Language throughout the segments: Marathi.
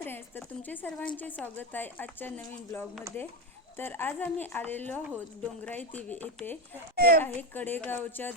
फ्रेंड्स तर तुमचे सर्वांचे स्वागत आहे आजच्या नवीन ब्लॉगमध्ये. तर आज आम्ही आलेलो आहोत डोंगराई देवी येथे हे आहे कडेगावच्या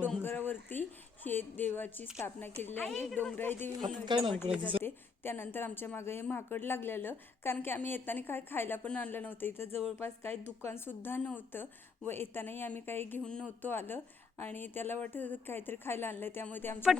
डोंगरावरती हे देवाची स्थापना केलेली आहे. डोंगराई देवी म्हटले जाते. त्यानंतर आमच्या मागे हे माकड लागलेलं. कारण की आम्ही येताना काय खायला पण आणलं नव्हतं. इथं जवळपास काही दुकान सुद्धा नव्हतं व येतानाही आम्ही काही घेऊन नव्हतो आलं. आणि त्याला वाटत होतं काहीतरी खायला आणलंय त्यामुळे ते आमच्या.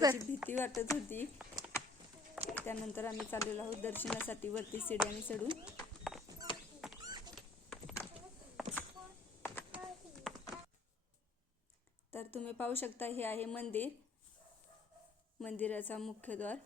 त्याची भीती वाटत होती. त्यानंतर आम्ही चाललेलो आहोत दर्शनासाठी वरती सिड्याने चढून. तर तुम्ही पाहू शकता हे आहे मंदिर. मंदिराचा मुख्य द्वार.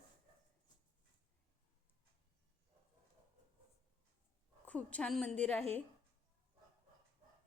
खूप छान मंदिर आहे.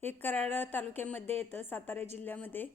हे कराड तालुक्यामध्ये येतं सातारा जिल्ह्यामध्ये.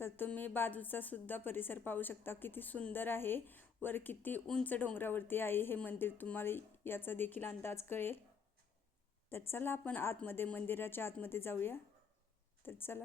तर तुम्ही बाजूचा सुद्धा परिसर पाहू शकता. किती सुंदर आहे. वर किती उंच डोंगरावरती आहे हे मंदिर तुम्हाला याचा देखील अंदाज कळेल. तर चला आपण आतमध्ये मंदिराच्या आतमध्ये जाऊया. तर चला.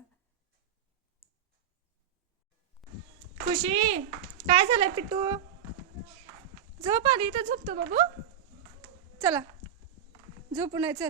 खुशी काय झालं पिट्टू? झोप आली तर झोपतो बाबू. चला. झोपून आहे चल.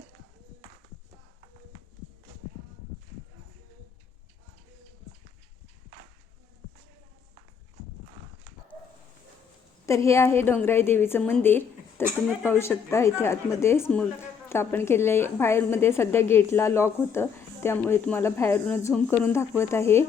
तर हे आहे डोंगराई देवीचं मंदिर. तर तुम्ही पाहू शकता इथे आतमध्ये मूर् स्थापन केलेलं आहे. बाहेरमध्ये सध्या गेटला लॉक होतं. त्यामुळे तुम्हाला बाहेरूनच झूम करून दाखवत आहे.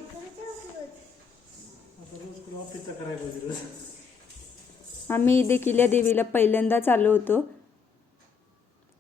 आम्ही देखील या देवीला पहिल्यांदाच आलो होतो.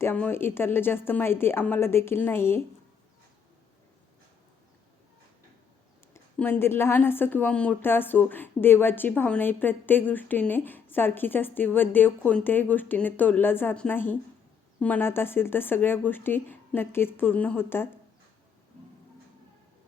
त्यामुळे इतरला जास्त माहिती आम्हाला देखील नाही आहे मंदिर लहान असो किंवा मोठं असो देवाची भावना ही प्रत्येक दृष्टीने सारखीच असते व देव कोणत्याही गोष्टीने तोडला जात नाही. मनात असेल तर सगळ्या गोष्टी नक्कीच पूर्ण होतात.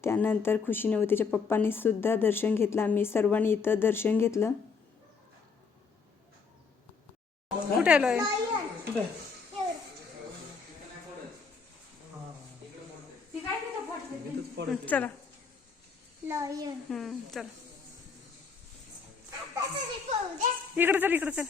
त्यानंतर खुशीने व तिच्या पप्पांनी सुद्धा दर्शन घेतलं. आम्ही सर्वांनी इथं दर्शन घेतलं. कुठे आलोय हं, चला. चला. इकडे चल इकडे चल.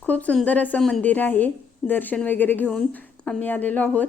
खूप सुंदर असं मंदिर आहे. दर्शन वगैरे घेऊन आम्ही आलेलो आहोत.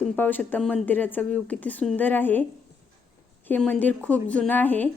तुम्ही पाहू शकता मंदिराचा व्ह्यू किती सुंदर आहे. हे मंदिर खूप जुनं आहे.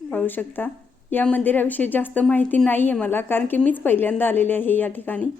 पाहू शकता. या मंदिराविषयी जास्त माहिती नाही आहे मला कारण की मीच पहिल्यांदा आलेले आहे या ठिकाणी.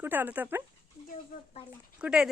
कुठे आलो तर आपण? कुठे आहे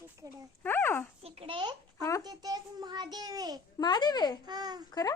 तिकडे. हा. तिकडे? आणि तिथे एक महादेव आहे. महादेव आहे? हा. खरं?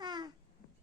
हा.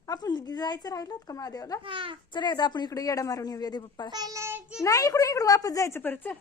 आपण जायचं राहिलो का महादेवाला? हा. चल एकदा आपण इकडे येडा मारून येऊया देव पहिलं एक नाही इकडून इकडून वापस जायचं परत चल.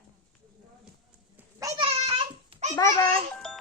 Bye bye. Bye bye.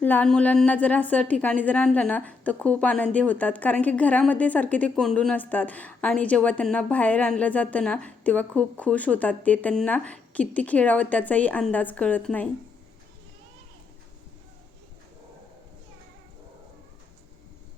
लहान मुलांना जर असं ठिकाणी जर आणलं ना तर खूप आनंदी होतात. कारण की घरामध्ये सारखे ते कोंडून असतात आणि जेव्हा त्यांना बाहेर आणलं जातं ना तेव्हा खूप खुश होतात. ते त्यांना किती खेळावं त्याचाही अंदाज कळत नाही.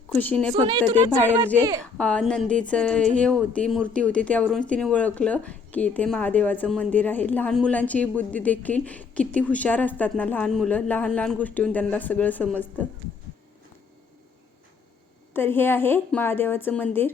खुशीने फक्त ते बाहेर जे नंदीचं हे होती मूर्ती होती त्यावरून तिने ओळखलं. की इथे महादेवाचं मंदिर आहे. लहान मुलांची बुद्धी देखील किती हुशार असतात ना लहान मुलं. लहान लहान गोष्टीहून त्यांना सगळं समजतं. तर हे आहे महादेवाचं मंदिर.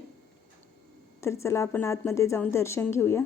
तर चला आपण आतमध्ये जाऊन दर्शन घेऊया.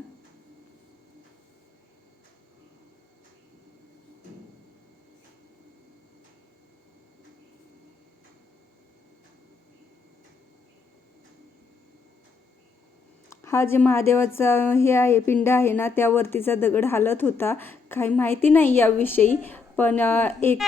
हा जे महादेवाचा हे आहे पिंड आहे ना त्यावरतीचा दगड हालत होता. काही माहिती नाही याविषयी पण एक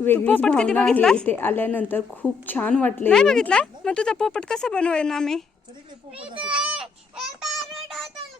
वेगळीच भावना आहे? इथे आल्यानंतर. खूप छान वाटले नाही बघितला मग तुझा पोपट कसा बनवाय ना आम्ही?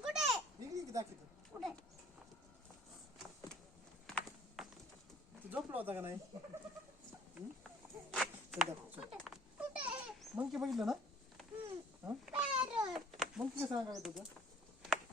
कुठे? कुठे झोपला होता का नाही मंकी बघितलं ना कसं सांगायचं होतं?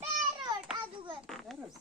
पॅरट अजूगर कॅरेट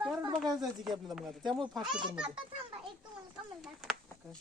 कॅरेट बघायला जायचं की आपल्याला मग आता. त्यामुळे फास्ट कर मध्ये पप्पा थांबा. एक तुम्हाला कमेंट दाखव काय?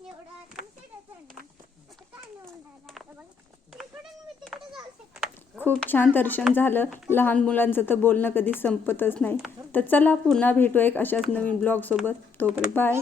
एवढा तुमच्या काय काय नाही राहिला आता बघा. इकडून मी तिकडे जाऊ शकते. खूप छान दर्शन झालं. लहान मुलांचं तर बोलणं कधी संपतच नाही. तर चला पुन्हा भेटू एक अशाच नवीन ब्लॉगसोबत तोपर्यंत बाय